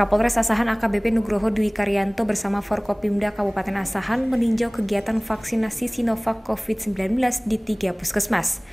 Kapolres Asahan AKBP Nugroho Dwi Karyanto bersama Forkopimda Kabupaten Asahan meninjau kegiatan vaksinasi Sinovac COVID-19 di tiga puskesmas.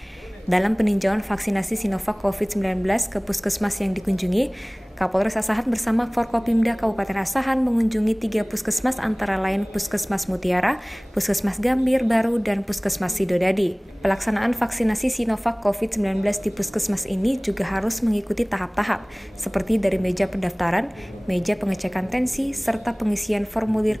Dalam peninjauan vaksinasi Sinovac COVID-19 ke puskesmas yang dikunjungi, Kapolres Asahan bersama Forkopimda Kabupaten Asahan mengunjungi tiga puskesmas antara lain Puskesmas Mutiara, Puskesmas Gambir Baru, dan Puskesmas Sidodadi. Pelaksanaan vaksinasi Sinovac COVID-19 di puskesmas ini juga harus mengikuti tahap-tahap, seperti dari meja pendaftaran, meja pengecekan tensi, serta pengisian formulir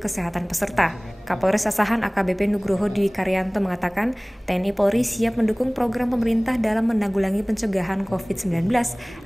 kesehatan peserta. Kapolres Asahan AKBP Nugroho Dwi Karyanto mengatakan, TNI Polri siap mendukung program pemerintah dalam menanggulangi pencegahan COVID-19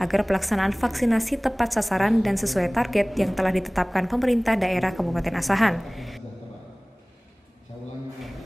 agar pelaksanaan vaksinasi tepat tepat sasaran dan sesuai target yang telah ditetapkan pemerintah daerah Kabupaten Asahan.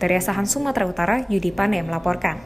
Dari Asahan, Sumatera Utara, Yudi Pane melaporkan.